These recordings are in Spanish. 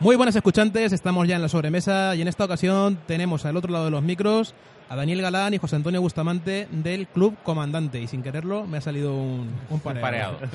Muy buenas escuchantes, estamos ya en la sobremesa y en esta ocasión tenemos al otro lado de los micros a Daniel Galán y José Antonio Bustamante del Club Comandante y sin quererlo me ha salido un, un pareado. pareado.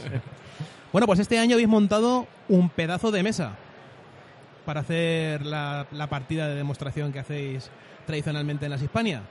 Bueno, pues este año habéis montado un pedazo de mesa para hacer la, la partida de demostración que hacéis tradicionalmente en las Hispania.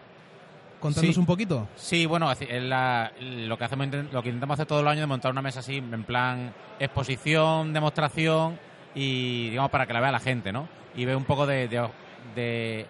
Contadnos Sí. un poquito. Sí, bueno, es es la- lo que hacemos, lo que intentamos hacer todos los años de montar una mesa así, en plan exposición, demostración y digamos para que la vea la gente, ¿no? Y ve un poco de, de, de-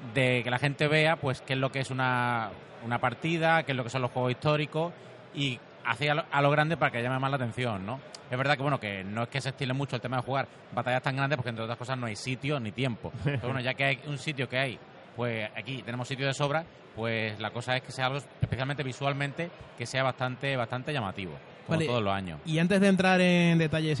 de que la gente vea, pues, qué es lo que es una, una partida, qué es lo que son los juegos históricos y así a lo, a lo grande para que llame más la atención, ¿no? Es verdad que bueno que no es que se estile mucho el tema de jugar batallas tan grandes porque entre otras cosas no hay sitio ni tiempo. Pero bueno, ya que hay un sitio que hay, pues aquí tenemos sitio de sobra, pues la cosa es que sea algo especialmente visualmente que sea bastante bastante llamativo, como Vale. todos los años. Y antes de entrar en detalles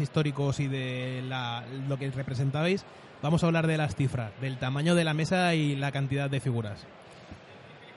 históricos y de la- lo que representabais, vamos a hablar de las cifras, del tamaño de la mesa y la cantidad de figuras.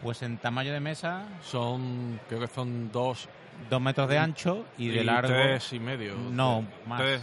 Pues en tamaño de mesa, Son, creo que son dos dos metros de ancho y de largo tres y medio. No, Tres- más. Tres,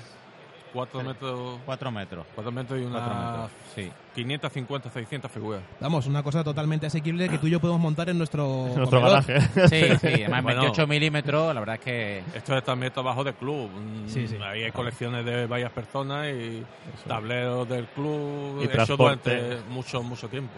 cuatro Tres. metros, cuatro metros. cuatro metros y una sí. 550, 600 figuras. Vamos, una cosa totalmente asequible que tú y yo podemos montar en nuestro, Nuestro comedor. garaje. Sí, sí, además Bueno. 28 milímetros, la verdad es que Esto es también trabajo de club. Mm, Sí, sí. Ahí hay colecciones de varias personas y tableros del club. Y hecho transporte. durante mucho, mucho tiempo.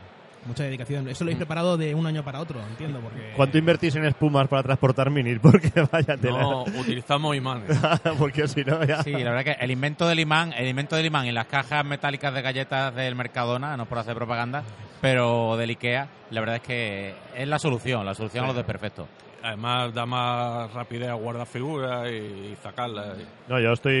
Mucha dedicación. Eso lo habéis preparado de un año para otro, entiendo. Porque... ¿Cuánto invertís en espumas para transportar minis? Porque vaya tela. No, utilizamos imanes. Porque si no, ya. Sí, la verdad que el invento del imán, el invento del imán y las cajas metálicas de galletas del Mercadona, no por hacer propaganda, pero del Ikea, la verdad es que es la solución, la solución a los desperfectos. Además, da más rapidez a guardar figuras y sacarlas. No, yo estoy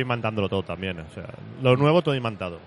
imantándolo todo también. O sea, lo nuevo todo imantado.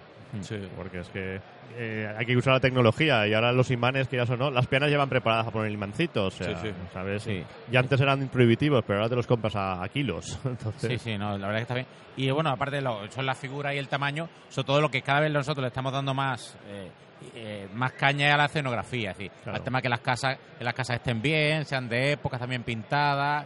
Sí. Porque es que eh, hay que usar la tecnología y ahora los imanes que ya son, ¿no? Las peanas llevan preparadas a poner el imancito, o sea, Sí, sí. ¿sabes? Sí. Ya antes eran prohibitivos, pero ahora te los compras a, a kilos. Entonces, Sí, sí, no, la verdad es que está bien. Y bueno, aparte de lo, son las figuras y el tamaño, sobre todo lo que cada vez nosotros le estamos dando más eh, eh, más caña a la escenografía, es decir, Claro. al tema que las casas que las casas estén bien, sean de época también pintadas,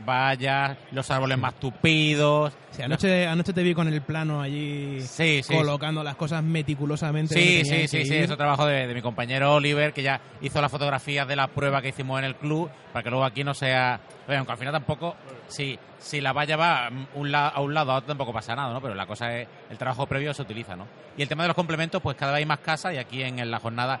vallas, los árboles más tupidos. Sí, anoche, anoche te vi con el plano allí Sí, sí. colocando las cosas meticulosamente. Sí, sí, sí, sí, ir. es otro trabajo de, de mi compañero Oliver, que ya hizo las fotografías de la prueba que hicimos en el club, para que luego aquí no sea... Oye, aunque al final tampoco, si, si la valla va un la- a un lado a otro tampoco pasa nada, ¿no? Pero la cosa es, el trabajo previo se utiliza, ¿no? Y el tema de los complementos, pues cada vez hay más casas y aquí en, en la jornada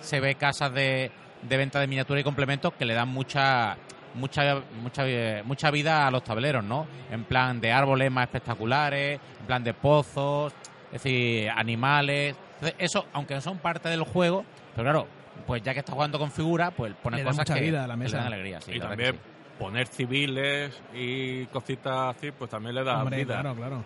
se ve casas de, de venta de miniatura y complementos que le dan mucha mucha mucha mucha vida a los tableros, ¿no? En plan de árboles más espectaculares, en plan de pozos, es decir, animales. Entonces, eso, aunque no son parte del juego, pero claro, pues ya que está jugando con figuras, pues poner cosas mucha que, vida a la que le mesa. dan alegría, sí, y también poner civiles y cositas así, pues también le da Hombre, vida. claro, claro.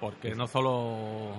Porque no solo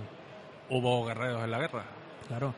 hubo guerreros en la guerra. Claro.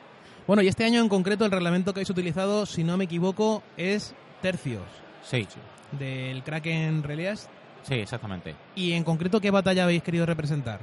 Bueno, y este año en concreto el reglamento que habéis utilizado, si no me equivoco, es tercios sí. Del Kraken Relias. Sí, exactamente. Y en concreto, ¿qué batalla habéis querido representar?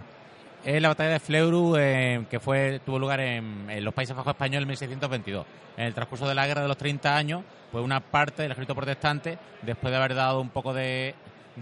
Es la batalla de Fleuru, eh, que fue tuvo lugar en, en los Países Bajos españoles en 1622. En el transcurso de la Guerra de los 30 años, pues una parte del ejército protestante, después de haber dado un poco de,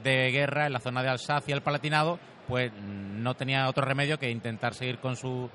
de guerra en la zona de Alsacia, el Palatinado, pues no tenía otro remedio que intentar seguir con su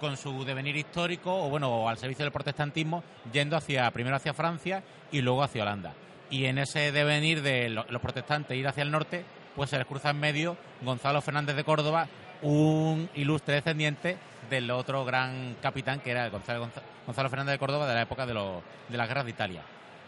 con su devenir histórico o bueno o al servicio del protestantismo yendo hacia primero hacia Francia y luego hacia Holanda y en ese devenir de lo- los protestantes ir hacia el norte pues se les cruza en medio Gonzalo Fernández de Córdoba un ilustre descendiente del otro gran capitán que era Gonzalo, Gonza- Gonzalo Fernández de Córdoba de la época de, los- de las guerras de Italia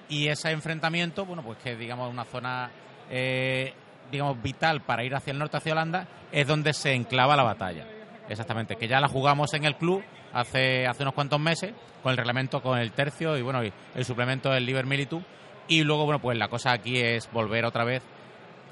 y ese enfrentamiento bueno pues que digamos una zona eh, digamos vital para ir hacia el norte hacia Holanda es donde se enclava la batalla Exactamente, que ya la jugamos en el club hace, hace unos cuantos meses, con el reglamento, con el tercio y bueno, y el suplemento del Liber Militum. Y luego, bueno, pues la cosa aquí es volver otra vez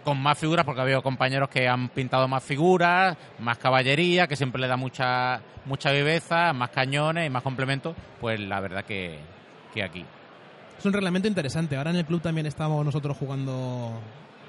con más figuras, porque ha habido compañeros que han pintado más figuras, más caballería, que siempre le da mucha, mucha viveza, más cañones y más complementos. Pues la verdad que, que aquí. Es un reglamento interesante. Ahora en el club también estamos nosotros jugando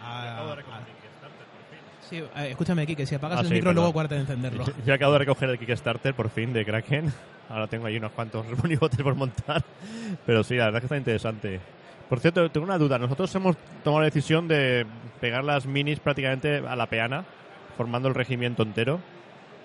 a... Sí, eh, escúchame, Kike, si apagas Ah, el sí, micro, perdón. luego acuérdate de encenderlo. Yo acabo de recoger el Kickstarter por fin de Kraken. Ahora tengo ahí unos cuantos monigotes por montar. Pero sí, la verdad es que está interesante. Por cierto, tengo una duda. Nosotros hemos tomado la decisión de pegar las minis prácticamente a la peana, formando el regimiento entero.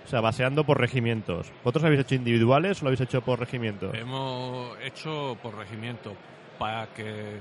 O sea, baseando por regimientos. ¿Vosotros habéis hecho individuales o lo habéis hecho por regimientos? Hemos hecho por regimiento para que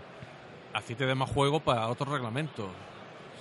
así te dé más juego para otros reglamentos.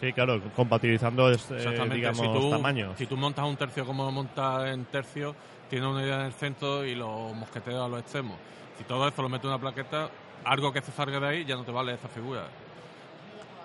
Sí, claro, compatibilizando es, Exactamente. digamos, si, tú, tamaños. si tú montas un tercio como lo montas en tercio, tiene una idea en el centro y los mosqueteros a los extremos. Si todo eso lo mete en una plaqueta, algo que se salga de ahí ya no te vale esa figura.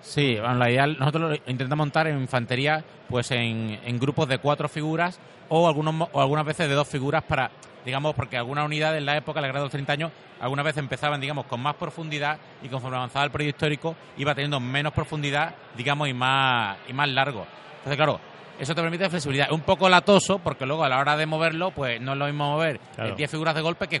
Sí, bueno, la idea, nosotros lo intentamos montar en infantería pues en, en grupos de cuatro figuras o, algunos, mo- o algunas veces de dos figuras para, digamos, porque algunas unidades en la época, la guerra de los 30 años, algunas veces empezaban, digamos, con más profundidad y conforme avanzaba el periodo histórico iba teniendo menos profundidad, digamos, y más, y más largo. Entonces, claro, eso te permite flexibilidad. Es un poco latoso porque luego a la hora de moverlo, pues no es lo mismo mover Claro. 10 figuras de golpe que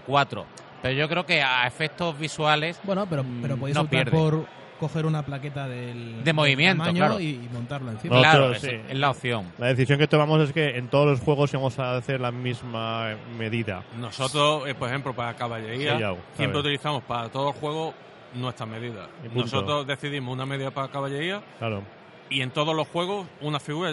4. Pero yo creo que a efectos visuales Bueno, pero, pero Mm, podéis no optar pierde. por coger una plaqueta del, De movimiento, del claro. tamaño y, y montarlo encima. Claro, pero es, sí. es la opción. La decisión que tomamos es que en todos los juegos íbamos a hacer la misma medida. Nosotros, eh, por ejemplo, para caballería, Sí, ya, siempre utilizamos para todo el juego nuestras medidas. Nosotros decidimos una medida para caballería Claro. y en todos los juegos una figura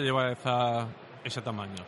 lleva esa, ese tamaño.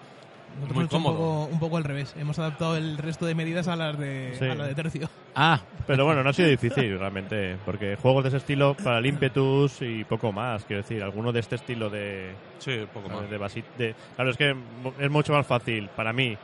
Nosotros muy hecho un cómodo. poco, un poco al revés. Hemos adaptado el resto de medidas a las de, Sí. a la de tercio. Ah, Pero bueno, no ha sido difícil realmente, porque juegos de ese estilo para el ímpetus y poco más, quiero decir, alguno de este estilo de, Sí, poco más. de, basi- de- Claro, es que es mucho más fácil para mí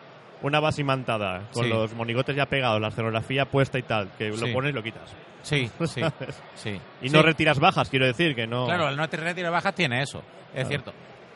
una base imantada con Sí. los monigotes ya pegados, la escenografía puesta y tal, que Sí. lo pones y lo quitas. sí, sí, sí. Y Sí. no retiras bajas, quiero decir, que no... Claro, el no de bajas tiene eso, es Claro. cierto.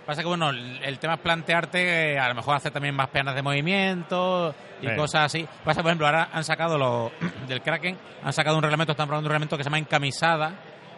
Pasa que, bueno, el, el tema es plantearte, eh, a lo mejor hacer también más penas de movimiento y Sí. cosas así. Pasa, por ejemplo, ahora han sacado los del Kraken, han sacado un reglamento, están probando un reglamento que se llama encamisada,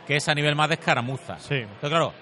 que es a nivel más de escaramuza. Sí, Entonces, claro,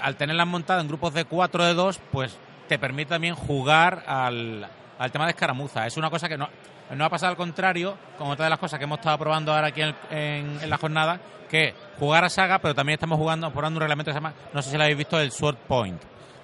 al tenerlas montadas en grupos de 4 de 2, pues te permite también jugar al, al tema de escaramuza. Es una cosa que no, no ha pasado al contrario, como otra de las cosas que hemos estado probando ahora aquí en, en- en la jornada, que jugar a saga, pero también estamos jugando, probando un reglamento que se llama, no sé si lo habéis visto, el Sword Point.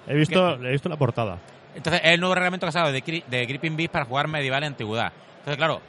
he visto, he visto la portada. Entonces, es el nuevo reglamento que ha sacado de, de Gripping Beast para jugar medieval y antigüedad. Entonces, claro,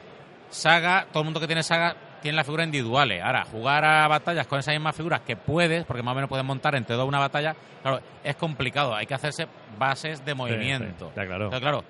saga, todo el mundo que tiene saga tiene las figuras individuales. Ahora, jugar a batallas con esas mismas figuras que puedes, porque más o menos puedes montar entre dos una batalla, claro, es complicado. Hay que hacerse bases de movimiento. Sí, sí, está claro. Entonces, claro,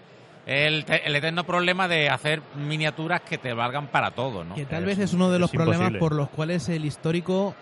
el, te- el eterno problema de hacer miniaturas que te valgan para todo, ¿no? Que tal Es- vez es uno de los problemas imposible. por los cuales el histórico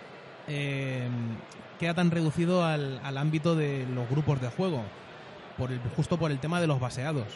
eh, queda tan reducido al, al ámbito de los grupos de juego. Por el, justo por el tema de los baseados.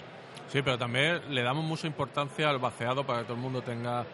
Sí, pero también le damos mucha importancia al baseado para que todo el mundo tenga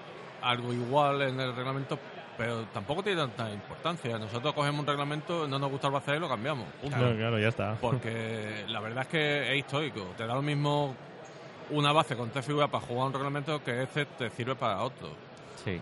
algo igual en el reglamento, pero tampoco tiene tanta importancia. Nosotros cogemos un reglamento, no nos gusta el baseado y lo cambiamos. punto. Claro, claro, ya está. Porque la verdad es que es histórico. Te da lo mismo una base con tres figuras para jugar un reglamento que este te sirve para otro. Sí.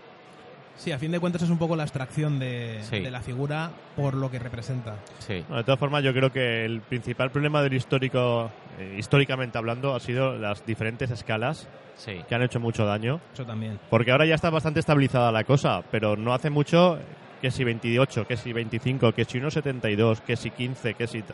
Sí, a fin de cuentas es un poco la abstracción de, Sí. de la figura por lo que representa. Sí. Bueno, de todas formas, yo creo que el principal problema del histórico, eh, históricamente hablando, ha sido las diferentes escalas Sí. que han hecho mucho daño. Eso también. Porque ahora ya está bastante estabilizada la cosa, pero no hace mucho que si 28, que si 25, que si 1,72, que si 15, que si...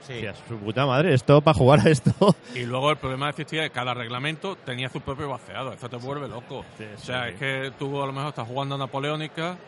Sí. Su puta madre, esto para jugar a esto... Y luego el problema existía es que cada reglamento tenía su propio baseado. Eso te vuelve loco. Sí, O sea, sí. es que tú a lo mejor estás jugando a Napoleónica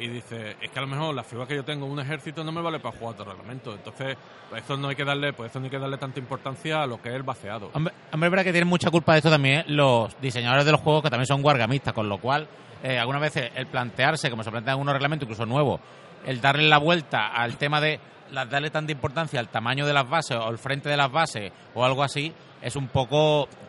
y dices, es que a lo mejor la figura que yo tengo en un ejército no me vale para jugar otro reglamento. Entonces, pues eso no hay que darle, pues eso no hay que darle tanta importancia a lo que es el baseado. Hombre, hombre, verdad que tienen mucha culpa de esto también los diseñadores de los juegos que también son guargamistas, con lo cual eh, algunas veces el plantearse, como se plantea en unos reglamentos incluso nuevos, el darle la vuelta al tema de darle tanta importancia al tamaño de las bases o el frente de las bases o algo así, es un poco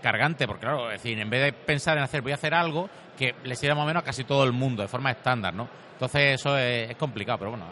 cargante, porque claro, es decir, en vez de pensar en hacer, voy a hacer algo que le sirva más o menos a casi todo el mundo, de forma estándar, ¿no? Entonces eso es, es complicado, pero bueno,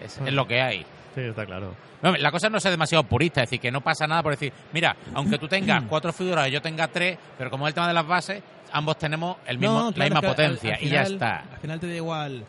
es, es, es lo que hay. Sí, está claro. No, La cosa es no ser demasiado purista, es decir, que no pasa nada por decir, mira, aunque tú tengas cuatro figuras y yo tenga tres, pero como es el tema de las bases, ambos tenemos el mismo, No, la misma es que al- potencia y ya está. Al final te da igual,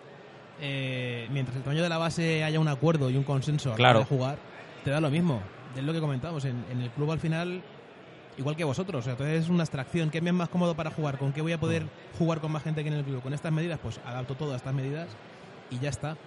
eh, mientras el tamaño de la base haya un acuerdo y un consenso a la Claro. hora de jugar, te da lo mismo. Es lo que comentamos. En, en el club al final, igual que vosotros, o sea, entonces es una abstracción. ¿Qué me es más cómodo para jugar? ¿Con qué voy a poder jugar con más gente que en el club? Con estas medidas, pues adapto todo a estas medidas y ya está.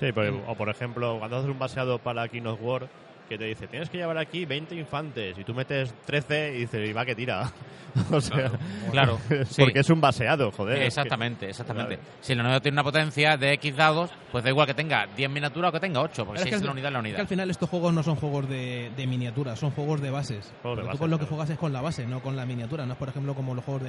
Sí, o por ejemplo, cuando haces un baseado para King of War, que te dice, tienes que llevar aquí 20 infantes y tú metes 13 y dices, y va que tira. o sea, Claro, sí. porque es un baseado, joder. es que- Exactamente, exactamente. Claro. Si la unidad tiene una potencia de X dados, pues da igual que tenga 10 miniaturas o que tenga 8, porque si que es la unidad, la es que unidad. al final estos juegos no son juegos de, de miniaturas, son juegos de bases. Juegos de tú con lo que juegas es con la base, no con la miniatura. No es, por ejemplo, como los juegos de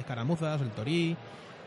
escaramuzas, el Torí,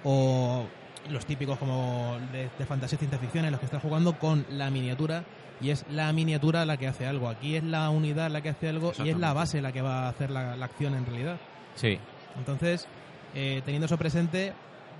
o los típicos como de, de fantasía y ciencia ficción en los que estás jugando con la miniatura y es la miniatura la que hace algo. Aquí es la unidad la que hace algo y es la base la que va a hacer la, la acción en realidad. Sí. Entonces, eh, teniendo eso presente,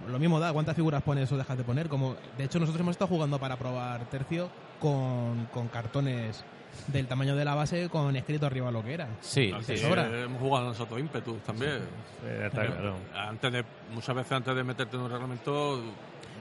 lo mismo da, ¿cuántas figuras pones o dejas de poner? Como, de hecho, nosotros hemos estado jugando para probar tercio con, con cartones del tamaño de la base con escrito arriba lo que era. Sí, Así, sí. sobra. eh, hemos jugado nosotros Impetus también. Eh, está claro. antes de, muchas veces antes de meterte en un reglamento,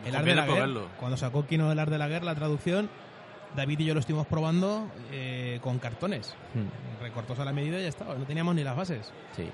El Art de la Guerra, probarlo. cuando sacó Kino el Art de la Guerra, la traducción, David y yo lo estuvimos probando eh, con cartones. Mm, Recortos a la medida y ya estaba, no teníamos ni las bases. sí.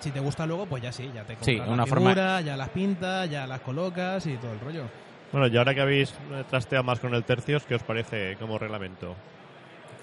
Si te gusta luego, pues ya sí, ya te compras Sí, la una figura, forma- ya las pintas, ya las colocas y todo el rollo. Bueno, y ahora que habéis eh, trasteado más con el tercios, ¿qué os parece como reglamento?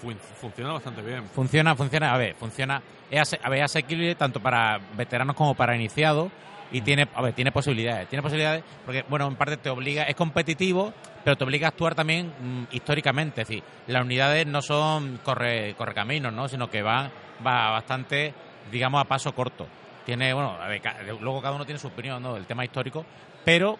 Fun- funciona bastante bien. Funciona, funciona, a ver, funciona, es, ase- a ver, es asequible tanto para veteranos como para iniciados y tiene, a ver, tiene posibilidades, tiene posibilidades porque, bueno, en parte te obliga, es competitivo, pero te obliga a actuar también mm, históricamente, es decir, las unidades no son corre, correcaminos, ¿no? Sino que van, va bastante, digamos, a paso corto. Tiene, bueno, a ver, ca- luego cada uno tiene su opinión, ¿no? Del tema histórico, pero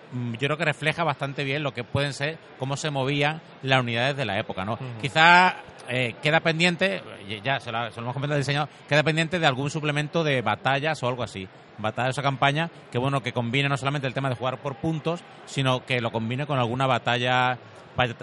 mm, yo creo que refleja bastante bien lo que pueden ser, cómo se movían las unidades de la época, ¿no? Quizás eh, queda pendiente, ya se lo, se lo hemos comentado al diseñador, queda pendiente de algún suplemento de batallas o algo así. Batallas o campaña, que bueno, que combine no solamente el tema de jugar por puntos, sino que lo combine con alguna batalla bat-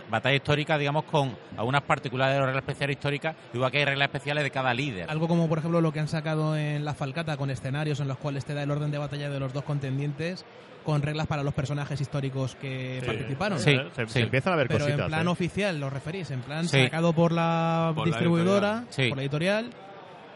batalla histórica, digamos, con algunas particulares reglas especiales históricas, igual que hay reglas especiales de cada líder. Algo como, por ejemplo, lo que han sacado en la Falcata con escenarios en los cuales te da el orden de batalla de los dos contendientes con reglas para los personajes históricos que participaron. Sí, se, sí. se empiezan a ver Pero cositas. en plan ¿eh? oficial, lo referís, en plan Sí. sacado por la Por distribuidora, por la editorial.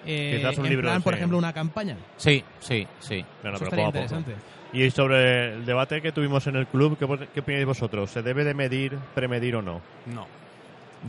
Eh, Quizás un en libro, plan, por sí. ejemplo, una campaña. Sí, sí, sí. Bueno, Eso pero estaría poco a poco. interesante. Y sobre el debate que tuvimos en el club, ¿qué, qué opináis vosotros? ¿Se debe de medir, premedir o no? No,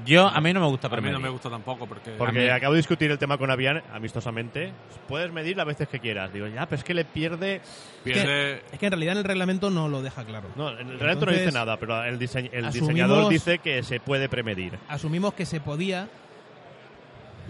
Yo, a mí no me gusta a mí no premedir. me gusta tampoco porque Porque mí- acabo de discutir el tema con Avian amistosamente. Puedes medir las veces que quieras. Digo, ya, pero es que le pierde... pierde Es que en realidad en el reglamento no lo deja claro. No, en el reglamento no dice Entonces, nada, pero el, dise- el asumimos- diseñador dice que se puede premedir. Asumimos que se podía.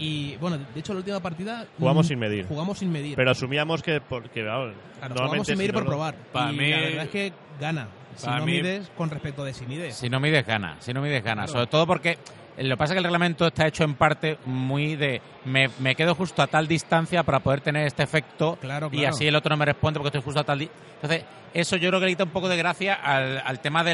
Y bueno, de hecho, la última partida. Jugamos mm, sin medir. Jugamos sin medir. Pero asumíamos que... Porque, claro, Claro, normalmente jugamos sin si medir no por lo- probar. Para y mí- la verdad es que gana. Si no mí- mides con respecto de si mides. Si no mides gana, si no mides gana. Claro. Sobre todo porque lo que pasa es que el reglamento está hecho en parte muy de me, me quedo justo a tal distancia para poder tener este efecto Claro, y así el otro no me responde porque estoy justo a tal Entonces, eso yo creo que le quita un poco de gracia al, al tema de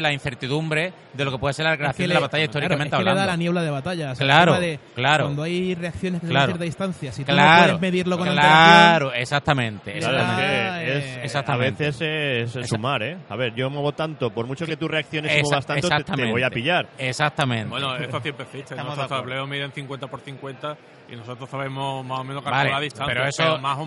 la incertidumbre de lo que puede ser la Es que creación de la batalla claro, históricamente es que le hablando. da la niebla de batalla. o sea, el Claro, de claro. Cuando hay reacciones que Claro. a cierta distancia, si tú no puedes medirlo con claro, exactamente. Exactamente. es que es- eh, a Exactamente. veces es sumar, ¿eh? A ver, yo muevo tanto, por mucho que tú reacciones y muevas tanto, te- voy a pillar. Exactamente. Bueno, esto siempre existe. Estamos Nuestros tableros miden 50 por 50 y nosotros sabemos más o menos calcular Vale, la distancia. pero eso- más o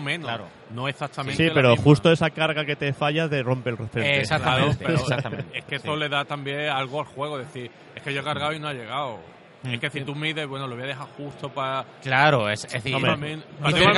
menos. claro. No exactamente. Sí, pero misma. justo esa carga que te falla te rompe el frente. Exactamente, Claro, pero exactamente. Es que eso Sí. le da también algo al juego. Es decir, es que yo he cargado y no ha llegado. Mm. Es que si tú mides, bueno, lo voy a dejar justo para. Claro, es, es decir, particularmente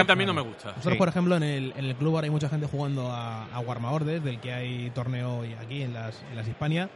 que- a mí no me gusta. Nosotros, Sí. por ejemplo, en el, en el club ahora hay mucha gente jugando a, a Warma Order, del que hay torneo y- aquí en las, en las Hispania.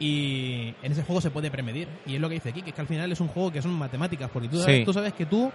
Y en ese juego se puede premedir. Y es lo que dice aquí, que es que al final es un juego que son matemáticas, porque tú sabes, Sí. tú sabes que tú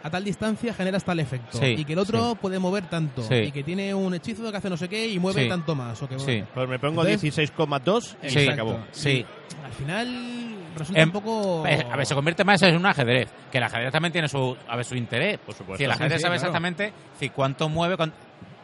a tal distancia generas tal efecto. Sí, y que el otro sí. puede mover tanto. Sí. Y que tiene un hechizo que hace no sé qué y mueve Sí. tanto más. O que, Sí. Pues me pongo Entonces- 16,2 y Sí. se acabó. Sí. Al final resulta Em, un poco... Eh, A ver, se convierte más en un ajedrez, que el ajedrez también tiene su, a ver, su interés. Por supuesto. Si el ajedrez sí, sabe claro. exactamente si cuánto mueve,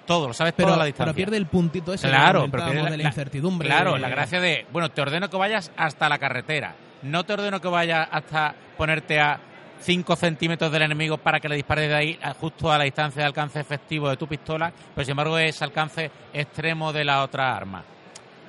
todo, lo sabes pero, todo a la pero distancia. pierde el puntito ese Claro, pero de la, la- incertidumbre. Claro, de- la gracia de, bueno, te ordeno que vayas hasta la carretera, no te ordeno que vayas hasta ponerte a 5 centímetros del enemigo para que le dispares de ahí justo a la distancia de alcance efectivo de tu pistola, pero sin embargo es alcance extremo de la otra arma.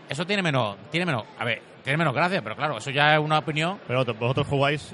Eso tiene menos, tiene menos, a ver, tiene menos gracia, pero claro, eso ya es una opinión. Pero vosotros- jugáis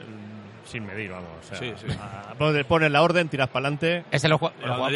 sin medir, vamos. O sea, Sí, sí. a- pones- pones la orden, tiras para adelante Ese lo, jugamos-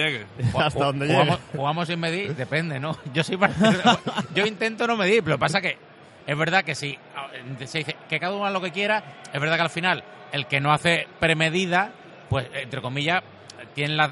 hasta donde llegue. jugamos sin medir, depende, ¿no? Yo soy par- yo intento no medir, pero lo que pasa que es verdad que si se dice que cada uno haga lo que quiera, es verdad que al final el que no hace premedida pues entre comillas, tiene, la,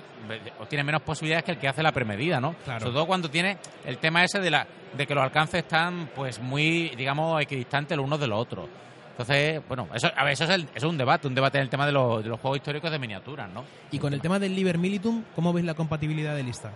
o tiene menos posibilidades que el que hace la premedida, ¿no? Claro. Sobre todo cuando tiene el tema ese de, la, de que los alcances están pues muy, digamos, equidistantes los unos de los otros. Entonces, bueno, eso, a ver, eso es, el- un debate, un debate en el tema de los, juegos históricos de miniaturas, ¿no? Y con el tema del Liber Militum, ¿cómo veis la compatibilidad de listas?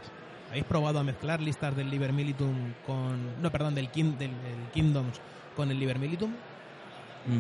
¿Habéis probado a mezclar listas del Liber Militum con. No, perdón, del, del, del Kingdoms con el Liber Militum?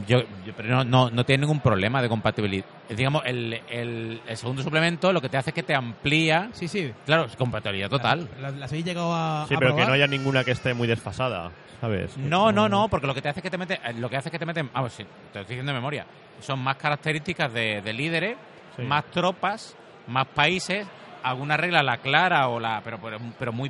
Yo, yo- pero no, no, no tiene ningún problema de compatibilidad. Digamos, el, el, el segundo suplemento lo que te hace es que te amplía, Sí, sí. claro, es compatibilidad total. ¿Las, las habéis llegado a, Sí, a pero que no haya ninguna que esté muy desfasada, ¿sabes? No, no, no, porque lo que te hace es que te mete, eh, lo que hace es que te meten, ah, pues sí, te lo estoy diciendo de memoria, son más características de, de líderes, Sí. más tropas, más países, alguna regla la clara o la, pero pero, pero muy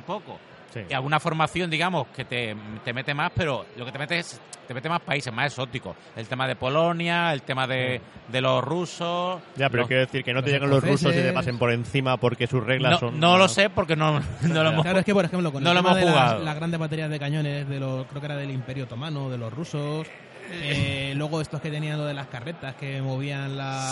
poco. Sí. Y alguna formación, digamos, que te, te mete más, pero lo que te mete es te mete más países, más exóticos. El tema de Polonia, el tema de, de los rusos. Ya, pero los- quiero decir que no te lleguen los rusos y te pasen por encima porque sus reglas no, son. no lo sé porque no, no lo hemos Claro, es que por ejemplo, con No el lo tema hemos de las, jugado. las grandes baterías de cañones, de los, creo que era del Imperio Otomano, de los rusos. eh, luego estos que tenían lo de las carretas que movían la.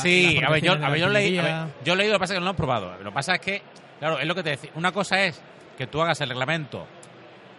Sí, las a ver, yo, a ver, yo leí, a ver, yo he leído, lo que pasa es que no lo he probado. Lo que pasa es que, claro, es lo que te decía. Una cosa es que tú hagas el reglamento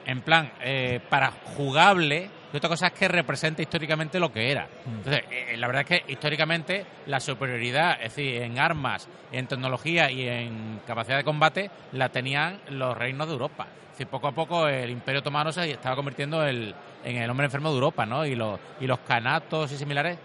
en plan eh, para jugable y otra cosa es que represente históricamente lo que era. Entonces, eh, la verdad es que históricamente la superioridad, es decir, en armas, en tecnología y en capacidad de combate, la tenían los reinos de Europa. Es decir, poco a poco el Imperio Otomano se estaba convirtiendo el- en el hombre enfermo de Europa, ¿no? Y los, y los canatos y similares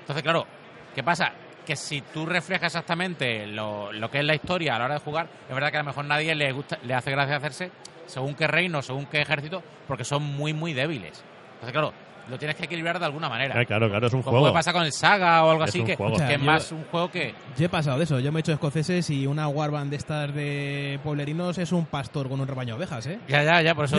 entonces, claro, ¿qué pasa? Que si tú reflejas exactamente lo, lo que es la historia a la hora de jugar, es verdad que a lo mejor nadie le gusta, le hace gracia hacerse según qué reino, según qué ejército, porque son muy, muy débiles. Entonces, claro, lo tienes que equilibrar de alguna manera. Eh, claro, claro, es un Como juego. puede pasar con el Saga o algo Es así, un que, juego. que O sea, es yo- más un juego que... Yo he pasado de eso. Yo me he hecho escoceses y una warband de estas de pueblerinos es un pastor con un rebaño de ovejas, ¿eh? Ya, ya, ya, por eso...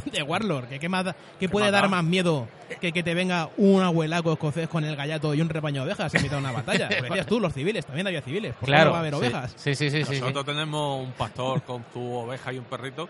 de Warlord. ¿Qué, qué más qué puede dar da? más miedo que que te venga un abuelaco escocés con el gallato y un rebaño de ovejas en mitad de una batalla? Lo decías tú, los civiles, también había civiles. ¿Por qué claro. no va a haber sí. ovejas? Sí, sí, sí, sí, sí. Nosotros tenemos un pastor con su oveja y un perrito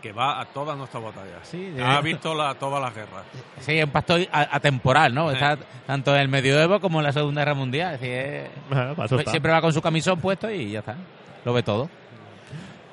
que va a todas nuestras batallas. Sí, ha visto la, todas las guerras. Sí, es un pastor a- atemporal, ¿no? Está tanto en el medioevo como en la Segunda Guerra Mundial. Es decir, es- Bueno, para eso está. siempre va con su camisón puesto y ya está. Lo ve todo.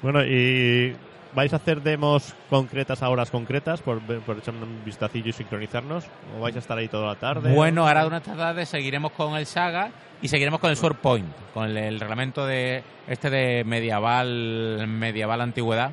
Bueno, y ¿vais a hacer demos concretas a horas concretas por, por echar un vistacillo y sincronizarnos? ¿O vais a estar ahí toda la tarde? Bueno, ahora de una tarde seguiremos con el Saga y seguiremos con el Sword Point, con el, el reglamento de este de medieval medieval antigüedad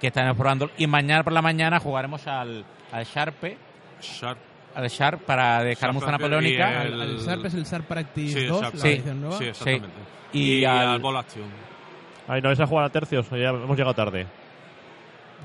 que estaremos probando. Y mañana por la mañana jugaremos al, al Sharpe, Sharp. al Sharp para de escaramuza Sharp y napoleónica. el- Al, al SARP es el SARP Practice Sí, el 2, Sharp. la Sí, edición nueva. Sí, exactamente. Y Y, al- al Ball Action. Ay, no, vais a jugar a tercios, ya hemos llegado tarde.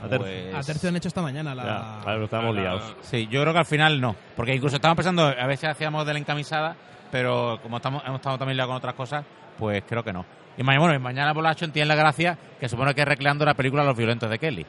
A tercios. Pues- A tercio han hecho esta mañana la... Ya, estamos A la- liados. Sí, yo creo que al final no. Porque incluso estábamos pensando, a veces hacíamos de la encamisada, pero como estamos, hemos estado también liados con otras cosas, pues creo que no. Y mañana, bueno, y mañana Bolacho tiene la gracia que supone que es recreando la película Los Violentos de Kelly.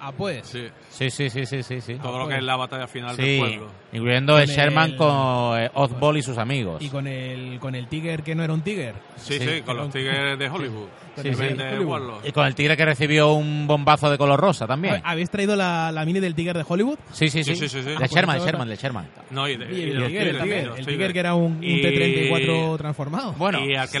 Ah, pues. Sí, Sí, sí, sí, sí, sí. sí. todo lo que es la batalla final Sí, del pueblo. incluyendo Con el Sherman el- con eh, Oddball y sus amigos. Y con el, con el Tiger que no era un Tiger. Sí, Sí, sí, con los tigres de Hollywood. De de. Y con el tigre que recibió un bombazo de color rosa también. ¿Habéis traído la, la mini del Tiger de Hollywood? Sí, sí, sí. Sí, sí, sí, sí. De Ah, pues Sherman, eso- Sherman, de Sherman. No, y de, Y y el, de Tiger, el, Tiger, el. Tiger que era un, un Y- T-34 transformado. Bueno, Y al que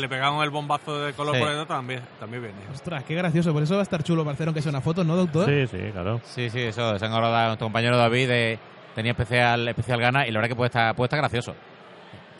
le pegaron el bombazo de color Sí. por detrás también, también viene. Ostras, qué gracioso. Por eso va a estar chulo para hacer aunque sea una foto, ¿no, doctor? Sí, sí, claro. sí, sí, eso. Se han acordado nuestro compañero David de, tenía especial, especial gana y la verdad que puede estar, puede estar gracioso.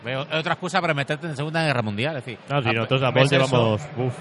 Veo otra excusa para meterte en Segunda Guerra Mundial. Es decir, No, sí, a- nosotros a ves Paul. Uf,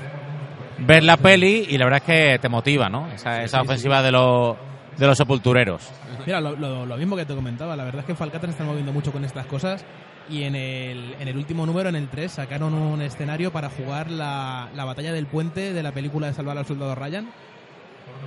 ver la peli y la verdad es que te motiva, ¿no? Esa, esa sí, ofensiva de los de los sepultureros. Mira, lo, lo- lo mismo que te comentaba, la verdad es que Falcata se está moviendo mucho con estas cosas y en el, en el último número, en el 3, sacaron un escenario para jugar la, la batalla del puente de la película de Salvar al Soldado Ryan,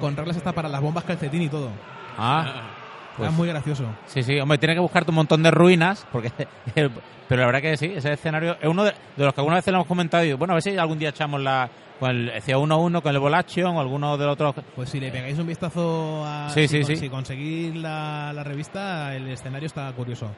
con reglas hasta para las bombas calcetín y todo. Ah, pues, Era muy gracioso. sí, sí. Hombre, tiene que buscarte un montón de ruinas, porque pero la verdad que sí, ese escenario es uno de, de los que alguna vez lo hemos comentado. Y, bueno, a ver si algún día echamos la con el decía 1-1 con el Volation o alguno de los otros. Pues si le pegáis un vistazo a Sí, si, sí, con- sí. si conseguís la, la revista, el escenario está curioso.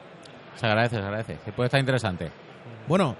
Se agradece, se agradece. Que puede estar interesante. Bueno,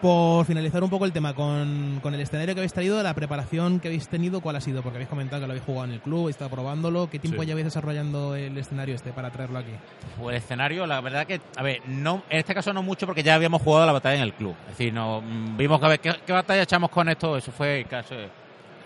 por finalizar un poco el tema, con, con el escenario que habéis traído, la preparación que habéis tenido, ¿cuál ha sido? Porque habéis comentado que lo habéis jugado en el club, habéis estado probándolo. ¿Qué tiempo Sí. lleváis desarrollando el escenario este para traerlo aquí? Pues el escenario, la verdad que, a ver, no, en este caso no mucho porque ya habíamos jugado la batalla en el club. Es decir, no, vimos que a ver, ¿qué, qué batalla echamos con esto? Eso fue casi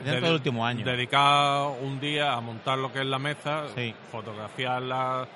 dentro Dedi- del último año. Dedicar un día a montar lo que es la mesa, Sí. fotografiarla,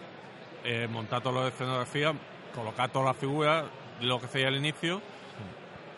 eh, montar todas las escenografías, colocar todas las figuras, lo que sería el inicio,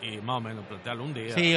y más o menos plantearlo un día. Sí,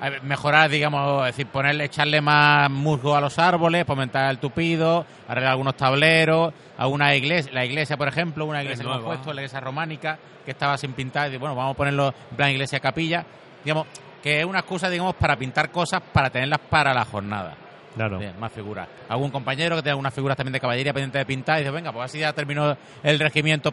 a mejorar, digamos, es decir, ponerle, echarle más musgo a los árboles, fomentar el tupido, arreglar algunos tableros, alguna iglesia, la iglesia, por ejemplo, una iglesia que hemos puesto, la iglesia románica, que estaba sin pintar, y bueno, vamos a ponerlo en plan iglesia capilla, digamos, que es una excusa, digamos, para pintar cosas, para tenerlas para la jornada. Claro. Bien, más figuras. Algún compañero que tenga algunas figuras también de caballería pendiente de pintar y dice, venga, pues así ya terminó el regimiento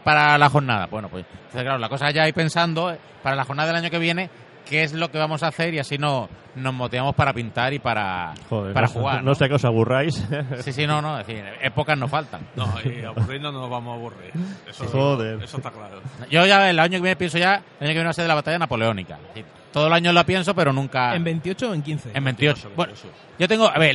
para la jornada. Bueno, pues entonces, claro, la cosa ya hay pensando eh, para la jornada del año que viene qué es lo que vamos a hacer y así no, nos motivamos para pintar y para, Joder, para no, jugar. No, sé que os aburráis. Sí, sí, no, no, es decir, épocas no faltan. No, y aburrirnos no nos vamos a aburrir. Eso, Joder. eso está claro. Yo ya el año que viene pienso ya, el año que viene va a ser de la batalla napoleónica. Es decir, todo el año la pienso, pero nunca ¿En 28 o en 15? en 28. Bueno, Yo tengo, a ver,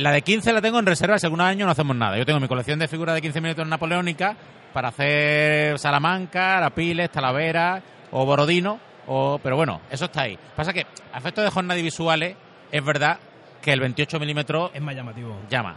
la de 15 la tengo en reserva, si algún año no hacemos nada. Yo tengo mi colección de figuras de 15 minutos napoleónica para hacer Salamanca, Lapiles, Talavera o Borodino, o, pero bueno, eso está ahí. Pasa que, a efectos de jornadas visuales, es verdad que el 28 milímetros Es más llamativo. llama.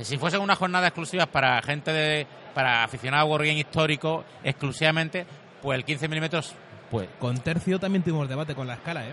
Si fuesen una jornada exclusiva para gente de, para aficionados a Wargame histórico, exclusivamente, pues el 15 milímetros, pues, Con Tercio también tuvimos debate con la escala, ¿eh?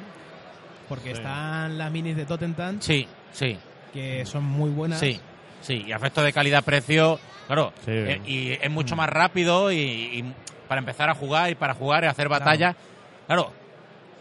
Porque Sí. están las minis de Tottenham, sí, sí. que son muy buenas. Sí, sí, y afecto de calidad-precio, claro, Sí. eh, y es mucho más rápido y, y para empezar a jugar y para jugar y hacer batallas. Claro,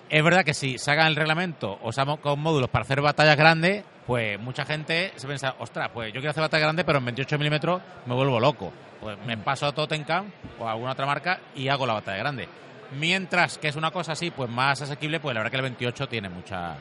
es verdad que si sacan el reglamento o sacan con módulos para hacer batallas grandes, pues mucha gente se piensa, ostras, pues yo quiero hacer batallas grandes, pero en 28 milímetros me vuelvo loco. Pues me paso a Tottenham o a alguna otra marca y hago la batalla grande. Mientras que es una cosa así, pues más asequible, pues la verdad que el 28 tiene mucha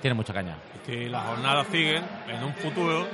tiene mucha caña. que las jornadas siguen en un futuro,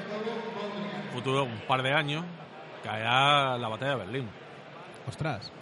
futuro un par de años, caerá la batalla de Berlín. Ostras.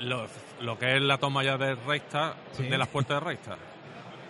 Lo, lo que es la toma ya del Reichstag, Sí. de las puertas de Reichstag.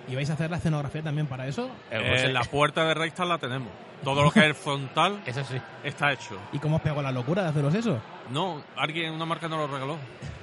¿Y vais a hacer la escenografía también para eso? Eh, la puerta de Reichstag la tenemos. Todo lo que es el frontal Eso sí. está hecho. ¿Y cómo os pegó la locura de haceros eso? No, alguien, una marca nos lo regaló.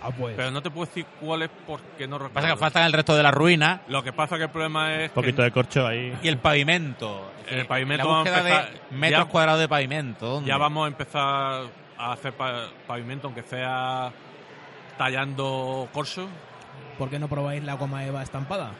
Ah, pues. Pero no te puedo decir cuál es porque no recuerdo. Pasa que faltan el resto de la ruina Lo que pasa que el problema es Un poquito que de corcho ahí. y el pavimento. El pavimento la vamos a de empezar- metros ya- cuadrados de pavimento. ¿dónde? ya vamos a empezar a hacer pa- pavimento, aunque sea tallando corso. ¿Por qué no probáis la goma eva estampada?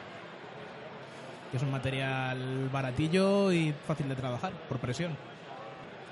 Que es un material baratillo y fácil de trabajar, por presión.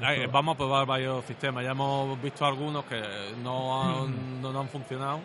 Ay, Vamos a probar varios sistemas. Ya hemos visto algunos que no Mm. han, no, no han funcionado.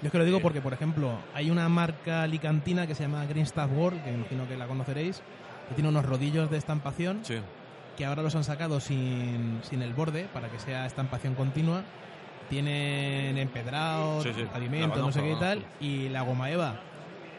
Yo es que lo digo Sí. porque, por ejemplo, hay una marca alicantina que se llama Green Staff World, que imagino que la conoceréis, que tiene unos rodillos de estampación Sí. que ahora los han sacado sin, sin el borde para que sea estampación continua. Tienen empedrado, Sí, la no sé qué y tal. Y la goma eva,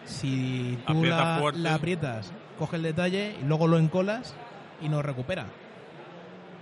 si tú la, la aprietas, coge el detalle y luego lo encolas y no recupera.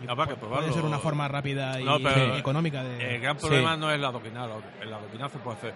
Que probarlo. Puede ser una forma rápida y No, pero- económica de... El gran Sí. problema no es la adoquinar. El adoquinar se puede hacer.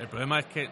El problema es que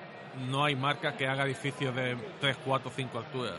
no hay marca que haga edificios de 3, 4, 5 alturas.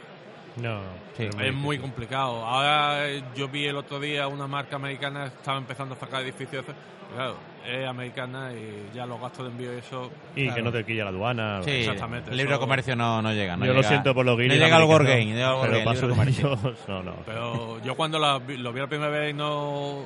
No. Sí. Es muy complicado. Ahora eh, yo vi el otro día una marca americana estaba empezando a sacar edificios. Claro, es americana y ya los gastos de envío y eso. Y Claro. que no te quilla la aduana. Sí, Exactamente, el libro de eso- comercio no, no llega. No Yo lo siento por los guiris. No llega al Wargame. no Pero paso de ellos, no, no. Pero yo cuando la vi- lo vi la primera vez y no,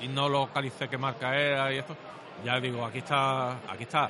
y no localicé qué marca era y esto, ya digo, aquí está, aquí está.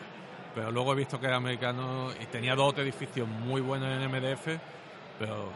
Pero luego he visto que era americano y tenía dos edificios muy buenos en MDF, pero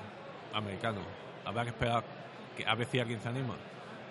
americano. Habrá que esperar que a ver si alguien se anima.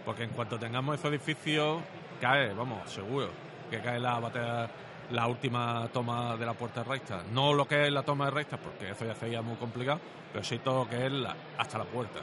Porque en cuanto tengamos esos edificios, cae, vamos, seguro, que cae la batalla, la última toma de la puerta de Reichstag. No lo que es la toma de Reichstag, porque eso ya sería muy complicado, pero sí todo lo que es la- hasta la puerta.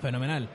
Fenomenal.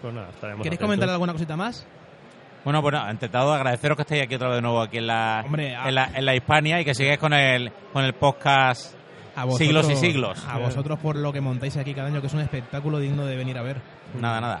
Pues nada, estaremos ¿Queréis atentos. comentar alguna cosita más? Bueno, bueno, ante todo agradeceros que estéis aquí otra vez de nuevo aquí en la, Hombre, a- en la, en la Hispania y que sigáis con el, con el podcast A Siglos y siglos. A vosotros por lo que montáis aquí cada año, que es un espectáculo digno de venir a ver. Nada, nada.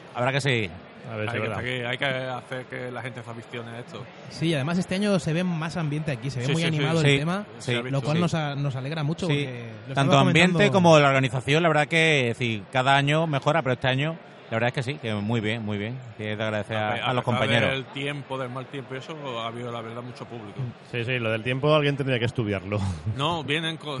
Habrá que seguir. A ver Hay que, verdad. hay que hacer que la gente se aficione a esto. Sí, además este año se ve más ambiente aquí, se ve Sí, muy sí, animado Sí. el tema, lo cual sí. nos, a- nos alegra mucho. Sí, porque lo tanto ambiente comentando- como la organización, la verdad que sí, cada año mejora, pero este año la verdad es que sí, que muy bien, muy bien. Que de agradecer a, los compañeros. del tiempo, del mal tiempo y eso, ha habido la verdad mucho público. Sí, sí, lo del tiempo alguien tendría que estudiarlo. No, vienen con,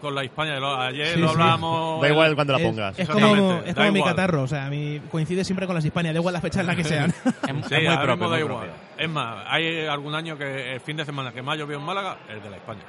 con la Hispania. Ayer Sí, lo sí. hablábamos. Da igual cuando la es, pongas. es como, Exactamente, es como mi catarro, o sea, mi, coincide siempre con las Hispanias, da igual la fecha en la que sean. Es, es Sí, muy propio. mismo da muy igual. propio. Es más, hay algún año que el fin de semana que más llovió en Málaga, el de la Hispania.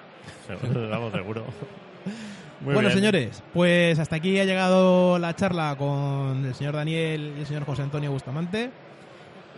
Vamos, seguro. Muy bueno, bien. señores, pues hasta aquí ha llegado la charla con el señor Daniel y el señor José Antonio Bustamante.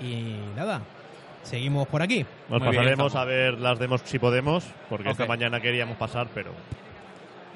Y nada, seguimos por aquí. Nos Muy pasaremos a ver las demos si podemos, porque esta mañana queríamos pasar, pero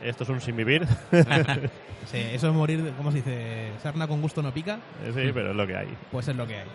esto es un sin vivir. Sí, eso es morir, de- ¿cómo se dice? Sarna con gusto no pica. sí, pero es lo que hay. Pues es lo que hay.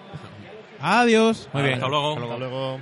Adiós. Muy bien. Hasta luego. Hasta luego.